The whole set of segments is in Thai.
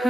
เปิ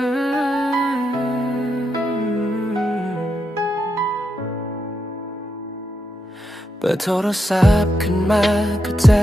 ดโทรศัพท์ขึ้นมาก็เจอ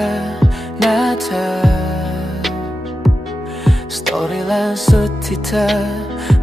หน้าเธอ สตอรี่ล่าสุดที่เธอ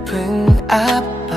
เพิ่งอัพไป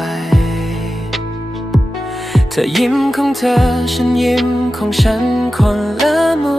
เธอยิ้มของเธอฉันยิ้มของฉันคนละมุ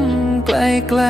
มไกล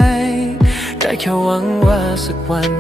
ๆได้แค่หวังว่าสักวัน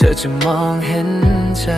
ธอจะมองเห็นใจ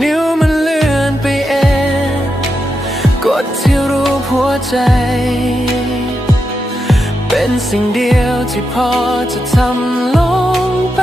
นิ้วมันเลื่อนไปเอง กดที่รูปหัวใจ เป็นสิ่งเดียวที่พอจะทำลงไป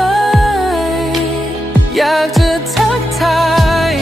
อยากจะทักทาย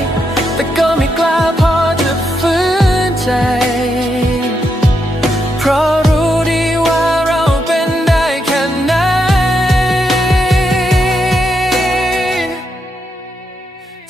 แต่ก็ไม่กล้าพอจะฝืนใจ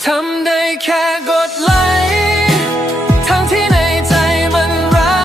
ทำได้แค่กดไล